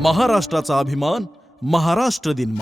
महाराष्ट्राचा अभिमान महाराष्ट्र दिन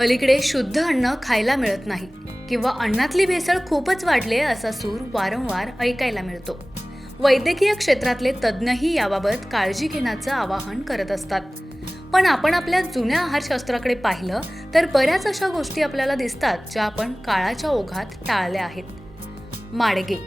अलीकडे शुद्ध अन्न खायला मिळत नाही किंवा अन्नातली भेसळ खूपच वाढले असा सूर वारंवार ऐकायला मिळतो. वैद्यकीय क्षेत्रातले तज्ज्ञही याबाबत काळजी घेण्याचं आवाहन करत असतात. पण आपण आपल्या जुन्या आहारशास्त्राकडे पाहिलं तर बऱ्याच अशा गोष्टी आपल्याला दिसतात ज्या आपण काळाच्या ओघात टाळल्या आहेत. माडगे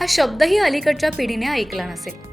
हा शब्दही अलीकडच्या पिढीने ऐकला नसेल.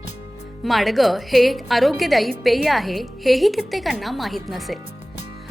माडगं हे एक आरोग्यदायी पेय आहे हेही कित्येकांना माहीत नसेल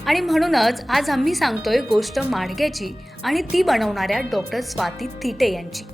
आणि म्हणूनच आज आम्ही सांगतोय गोष्ट माडग्याची आणि ती बनवणाऱ्या डॉक्टर स्वाती थिटे यांची.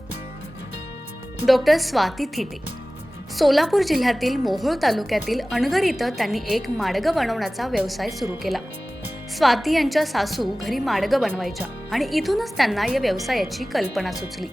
डॉक्टर स्वाती थिटे. सोलापूर जिल्ह्यातील मोहोळ तालुक्यातील अणगर इथं त्यांनी एक माडगं बनवण्याचा व्यवसाय सुरू केला. स्वाती यांच्या सासू घरी माडगं बनवायच्या आणि इथूनच त्यांना या व्यवसायाची कल्पना सुचली.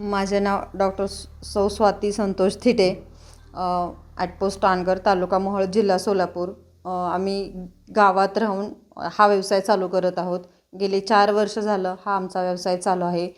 माझे नाव डॉक्टर सौ स्वाती संतोष थिटे. ॲटपोस्ट टानगर तालुका मोहोळ जिल्हा सोलापूर. आम्ही गावात राहून हा व्यवसाय चालू करत आहोत. गेले चार वर्ष झालं हा आमचा व्यवसाय चालू आहे.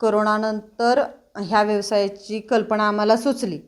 करोनानंतर ह्या व्यवसायाची कल्पना आम्हाला सुचली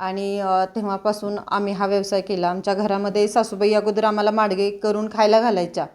आणि तेव्हापासून आम्ही हा व्यवसाय केला. आमच्या घरामध्ये सासूबाई अगोदर आम्हाला माडगे करून खायला घालायच्या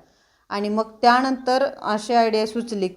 आणि मग त्यानंतर अशी आयडिया सुचली.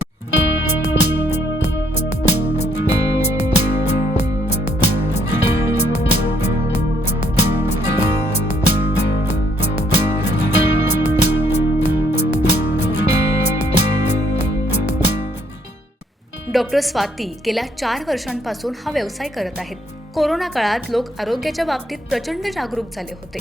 डॉक्टर स्वाती गेल्या चार वर्षांपासून हा व्यवसाय करत आहेत. कोरोना काळात लोक आरोग्याच्या बाबतीत प्रचंड जागरूक झाले होते.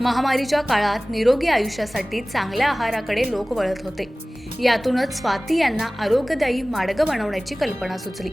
महामारीच्या काळात निरोगी आयुष्यासाठी चांगल्या आहाराकडे लोक वळत होते. यातूनच स्वाती यांना आरोग्यदायी माडगं बनवण्याची कल्पना सुचली.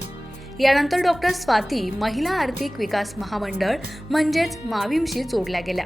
यानंतर डॉक्टर स्वाती महिला आर्थिक विकास महामंडळ म्हणजेच माविमशी जोडल्या गेल्या.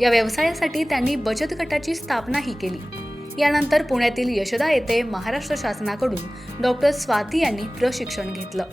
या व्यवसायासाठी त्यांनी बचत गटाची स्थापनाही केली. यानंतर पुण्यातील यशदा येथे महाराष्ट्र शासनाकडून डॉक्टर स्वाती यांनी प्रशिक्षण घेतलं.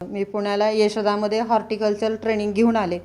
मी पुण्याला यशोदामध्ये हॉर्टिकल्चर ट्रेनिंग घेऊन आले.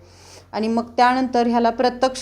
आणि मग त्यानंतर ह्याला प्रत्यक्ष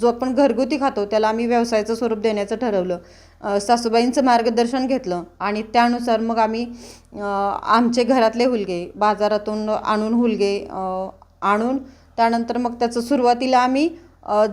जो आपण घरगुती खातो त्याला आम्ही व्यवसायाचं स्वरूप देण्याचं ठरवलं. सासूबाईंचं मार्गदर्शन घेतलं आणि त्यानुसार मग आम्ही आमचे घरातले हुलगे बाजारातून आणून हुलगे आणून त्यानंतर मग त्याचं सुरुवातीला आम्ही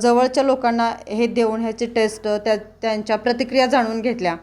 जवळच्या लोकांना हे देऊन ह्याची टेस्ट त्या त्यांच्या प्रतिक्रिया जाणून घेतल्या.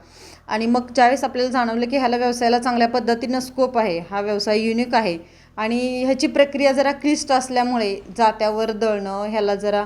आणि मग ज्यावेळेस आपल्याला जाणवलं की ह्याला व्यवसायाला चांगल्या पद्धतीनं स्कोप आहे हा व्यवसाय युनिक आहे आणि ह्याची प्रक्रिया जरा क्लिष्ट असल्यामुळे जात्यावर दळणं ह्याला जरा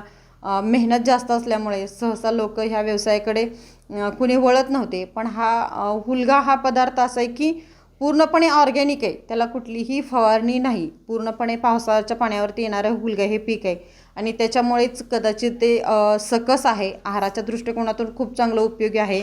मेहनत जास्त असल्यामुळे सहसा लोक ह्या व्यवसायाकडे कुणी वळत नव्हते. पण हा हुलगा हा पदार्थ असा आहे की पूर्णपणे ऑर्गॅनिक आहे. त्याला कुठलीही फवारणी नाही. पूर्णपणे पावसाच्या पाण्यावरती येणारं हुलगा हे पीक आहे. आणि त्याच्यामुळेच कदाचित ते सकस आहे. आहाराच्या दृष्टिकोनातून खूप चांगलं उपयोगी आहे.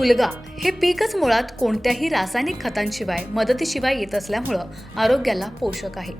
पुलगा हे पीकच मुळात कोणत्याही रासायनिक खतांशिवाय मदतीशिवाय येत असल्यामुळं आरोग्याला पोषक आहे.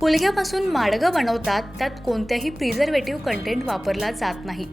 पुलग्यापासून माडगं बनवतात त्यात कोणत्याही प्रिझर्वेटिव्ह कंटेंट वापरला जात नाही.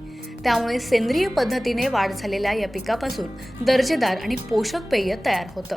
त्यामुळे सेंद्रिय पद्धतीने वाढ झालेल्या या पिकापासून दर्जेदार आणि पोषक पेय तयार होतं.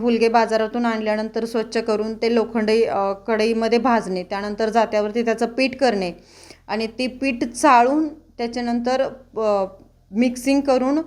हुलगे बाजारातून आणल्यानंतर स्वच्छ करून ते लोखंडी कढईमध्ये भाजणे त्यानंतर जात्यावरती त्याचं पीठ करणे आणि ते पीठ चाळून त्याच्यानंतर मिक्सिंग करून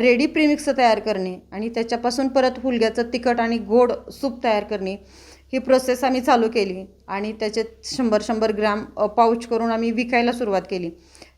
रेडी प्रिमिक्स तयार करणे आणि त्याच्यापासून परत हुलग्याचं तिखट आणि गोड सूप तयार करणे ही प्रोसेस आम्ही चालू केली आणि त्याचे शंभर शंभर ग्रॅम पाऊच करून आम्ही विकायला सुरुवात केली.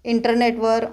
इंटरनेटवर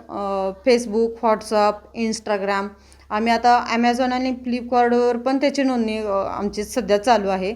फेसबुक व्हॉट्सअप इंस्टाग्राम आम्ही आता ॲमेझॉन आणि फ्लिपकार्टवर पण त्याची नोंदणी आमची सध्या चालू आहे.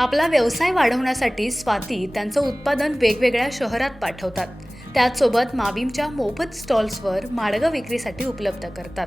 आपला व्यवसाय वाढवण्यासाठी स्वाती त्यांचं उत्पादन वेगवेगळ्या शहरात पाठवतात. त्याचसोबत मावीमच्या मोफत स्टॉल्सवर माडगं विक्रीसाठी उपलब्ध करतात.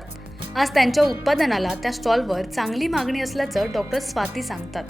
आज त्यांच्या उत्पादनाला त्या स्टॉलवर चांगली मागणी असल्याचं डॉक्टर स्वाती सांगतात.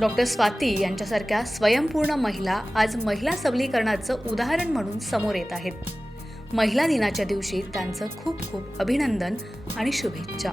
डॉक्टर स्वाती यांच्यासारख्या स्वयंपूर्ण महिला आज महिला सबलीकरणाचं उदाहरण म्हणून समोर येत आहेत. महिला दिनाच्या दिवशी त्यांचं खूप खूप अभिनंदन आणि शुभेच्छा.